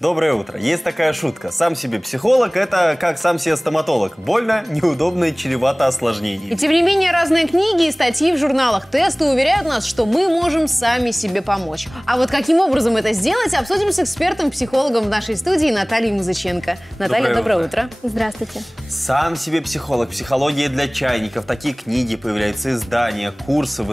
Доброе утро. Есть такая шутка. Сам себе психолог – это как сам себе стоматолог. Больно, неудобно и чревато И осложнениями. тем не менее, разные книги и статьи в журналах тесты уверяют нас, что мы можем сами себе помочь. А вот каким образом это сделать, обсудим с экспертом-психологом в нашей студии Натальей Музыченко. Наталья, Доброе доброе, утро. утро. Здравствуйте. Сам себе психолог, психология для чайников. Такие книги появляются, издания, курсы в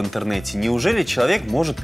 интернете. Неужели человек может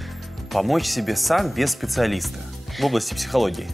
помочь себе сам без специалиста в области психологии?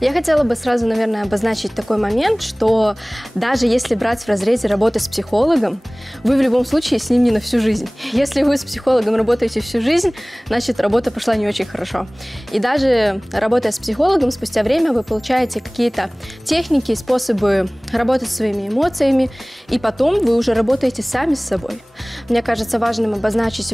Я хотела бы сразу, наверное, обозначить такой момент, что даже если брать в разрезе работы с психологом, вы в любом случае с ним не на всю жизнь. Если вы с психологом работаете всю жизнь, значит, работа пошла не очень хорошо. И даже работая с психологом, спустя время вы получаете какие-то техники, способы работы со своими эмоциями, и потом вы уже работаете сами с собой. Мне кажется важным обозначить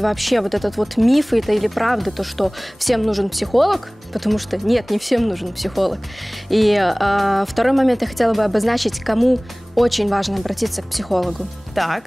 вообще вот этот вот миф, это или правда, то, что всем нужен психолог, потому что нет, не всем нужен психолог. И э, второй момент я хотела бы обозначить, кому очень важно обратиться к психологу. Так.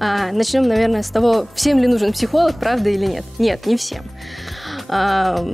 А, начнем, наверное, с того, всем ли нужен психолог, правда или нет. Нет, не всем. А,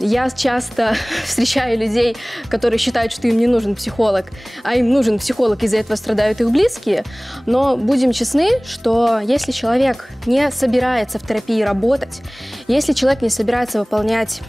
Я часто встречаю людей, которые считают, что им не нужен психолог, а им нужен психолог, из-за этого страдают их близкие. Но будем честны, что если человек не собирается в терапии работать, если человек не собирается выполнять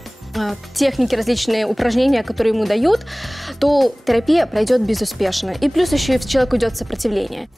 техники, различные упражнения, которые ему дают, то терапия пройдет безуспешно. И плюс еще и человек уйдет в сопротивление.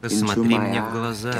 Посмотри мне в глаза.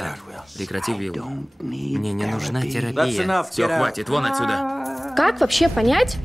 Прекрати виллу. Мне не нужна терапия. Все, хватит, вон отсюда. Как вообще понять,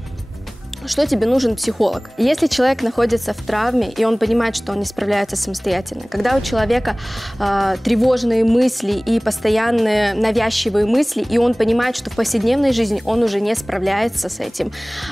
что тебе нужен психолог? Если человек находится в травме, и он понимает, что он не справляется самостоятельно, когда у человека э, тревожные мысли и постоянные навязчивые мысли, и он понимает, что в повседневной жизни он уже не справляется с этим,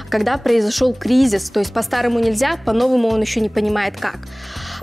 когда произошел кризис, то есть по-старому нельзя, по-новому он еще не понимает как.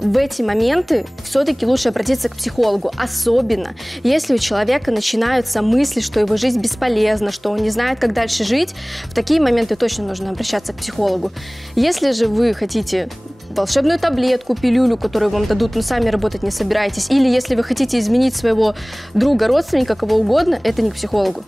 В эти моменты все-таки лучше обратиться к психологу, особенно если у человека начинаются мысли, что его жизнь бесполезна, что он не знает, как дальше жить. В такие моменты точно нужно обращаться к психологу. Если же вы хотите волшебную таблетку, пилюлю, которую вам дадут, но сами работать не собираетесь, или если вы хотите изменить своего друга, родственника, кого угодно, это не к психологу.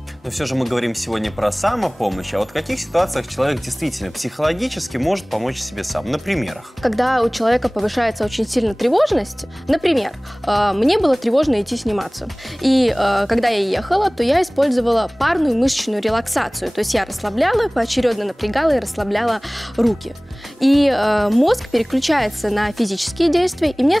Но все же мы говорим сегодня про самопомощь. А вот в каких ситуациях человек действительно психологически может помочь себе сам? На примерах. Когда у человека повышается очень сильно тревожность, например, э, мне было тревожно идти сниматься. И э, когда я ехала, то я использовала парную мышечную релаксацию. То есть я расслабляла, поочередно напрягала и расслабляла руки. И э, мозг переключается на физические действия, и мне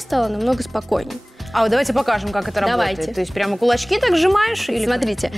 стало намного спокойней. А вот давайте покажем, как это работает. Давайте. То есть прямо кулачки так сжимаешь? Или? Смотрите,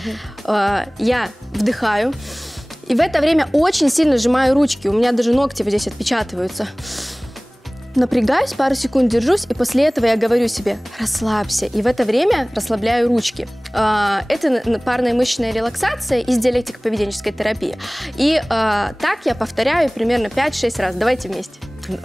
э, я вдыхаю, и в это время очень сильно сжимаю ручки. У меня даже ногти вот здесь отпечатываются. Напрягаюсь, пару секунд держусь, и после этого я говорю себе «расслабься». И в это время расслабляю ручки. А, Это парная мышечная релаксация из диалектико-поведенческой терапии. И а, так я повторяю примерно 5-6 раз. Давайте вместе.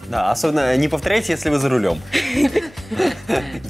Да, особенно не повторяйте, если вы за рулем.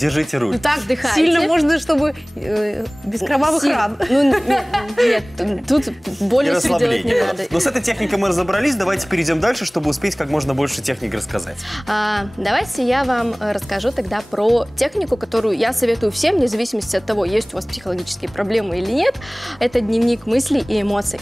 Держите руль. Ну так Вдыхайте. сильно можно, чтобы э, без кровавых Сильно. ран. Ну, нет, нет, тут более всего делать не надо. Но с этой техникой мы разобрались. Давайте перейдем дальше, чтобы успеть как можно больше техник рассказать. А, давайте я вам э, расскажу тогда про технику, которую я советую всем, вне зависимости от того, есть у вас психологические проблемы или нет. Это дневник мыслей и эмоций.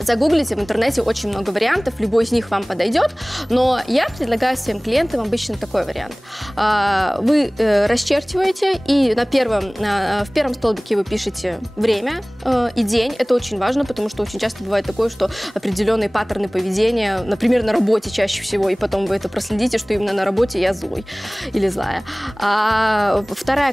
Загуглите в интернете очень много вариантов, любой из них вам подойдет, но я предлагаю своим клиентам обычно такой вариант. А, Вы э, расчерчиваете и на первом, в первом столбике вы пишете время э, и день. Это очень важно, потому что очень часто бывает такое, что определенные паттерны поведения, например, на работе чаще всего, и потом вы это проследите, что именно на работе я злой или злая. А вторая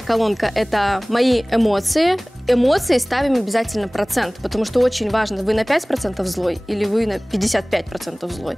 колонка – это мои эмоции. Эмоции ставим обязательно процент, потому что очень важно, вы на 5% злой или вы на 55% злой.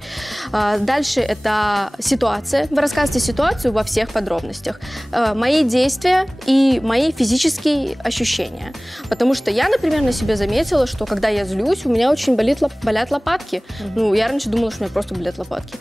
А, Дальше это ситуация. Вы рассказываете ситуацию во всех подробностях. А, Мои действия и мои физические ощущения. Потому что я, например, на себе заметила, что когда я злюсь, у меня очень болит, болят лопатки. Ну, я раньше думала, что у меня просто болят лопатки.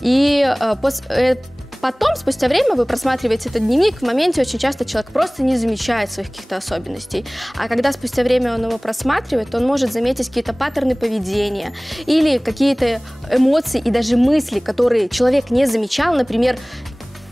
И а, пос- э, Потом, спустя время, вы просматриваете этот дневник, в моменте очень часто человек просто не замечает своих каких-то особенностей. А когда спустя время он его просматривает, он может заметить какие-то паттерны поведения или какие-то эмоции и даже мысли, которые человек не замечал. Например,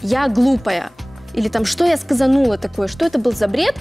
«я глупая» или там «что я сказанула такое», что это был за бред,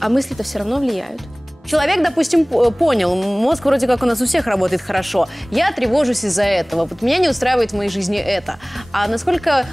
а мысли-то все равно влияют. Человек, допустим, понял, мозг вроде как у нас у всех работает хорошо. Я тревожусь из-за этого. Вот меня не устраивает в моей жизни это. А насколько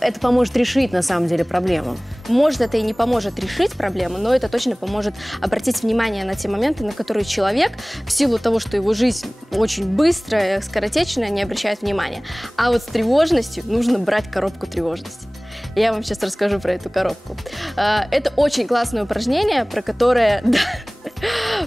это поможет решить на самом деле проблему? Может, это и не поможет решить проблему, но это точно поможет обратить внимание на те моменты, на которые человек, в силу того, что его жизнь очень быстрая, скоротечная, не обращает внимания. А вот с тревожностью нужно брать коробку тревожности. Я вам сейчас расскажу про эту коробку. А, это очень классное упражнение, про которое...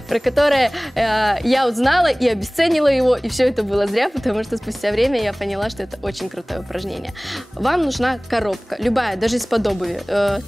про которое э, я узнала и обесценила его, и все это было зря, потому что спустя время я поняла, что это очень крутое упражнение. Вам нужна коробка, любая, даже из-под обуви. Э,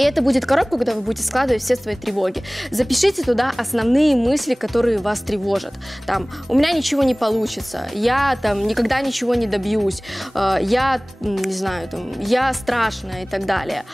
и это будет коробка, куда вы будете складывать все свои тревоги. Запишите туда основные мысли, которые вас тревожат. Там, у меня ничего не получится, я там никогда ничего не добьюсь, э, я, не знаю, там, я страшная и так далее.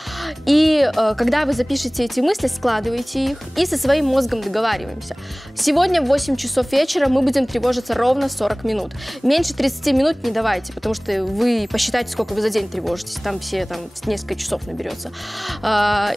И э, когда вы запишете эти мысли, складывайте их и со своим мозгом договариваемся. Сегодня в 8 часов вечера мы будем тревожиться ровно 40 минут. Меньше 30 минут не давайте, потому что вы посчитайте, сколько вы за день тревожитесь. Там все там несколько часов наберется.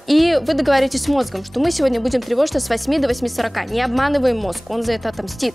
И вы договоритесь с мозгом, что мы сегодня будем тревожиться с 8 до 8.40. Не обманываем мозг, он за это отомстит.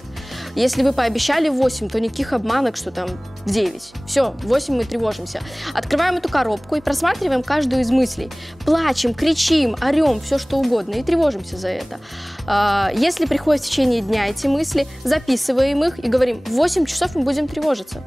Если вы пообещали 8, то никаких обманок, что там 9. Все, 8 мы тревожимся. Открываем эту коробку и просматриваем каждую из мыслей. Плачем, кричим, орем, все что угодно и тревожимся за это. А, если приходят в течение дня эти мысли, записываем их и говорим, в 8 часов мы будем тревожиться.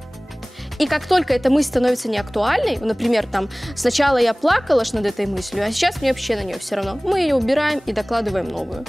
И как только эта мысль становится неактуальной, например, там, сначала я плакала над этой мыслью, а сейчас мне вообще на нее все равно, мы ее убираем и докладываем новую.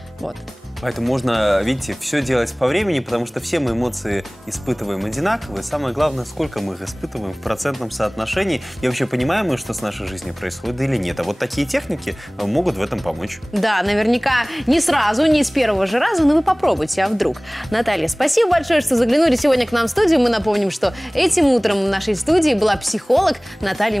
Вот. Поэтому можно, видите, все делать по времени, потому что все мы эмоции испытываем одинаковые. Самое главное, сколько мы их испытываем в процентном соотношении. И вообще понимаем мы, что с нашей жизнью происходит или нет. А вот такие техники э, могут в этом помочь. Да, наверняка не сразу, не с первого же раза, но вы попробуйте, а вдруг. Наталья, спасибо большое, что заглянули сегодня к нам в студию. Мы напомним, что этим утром в нашей студии была психолог Наталья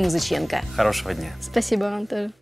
Музыченко. Хорошего дня. Спасибо вам тоже.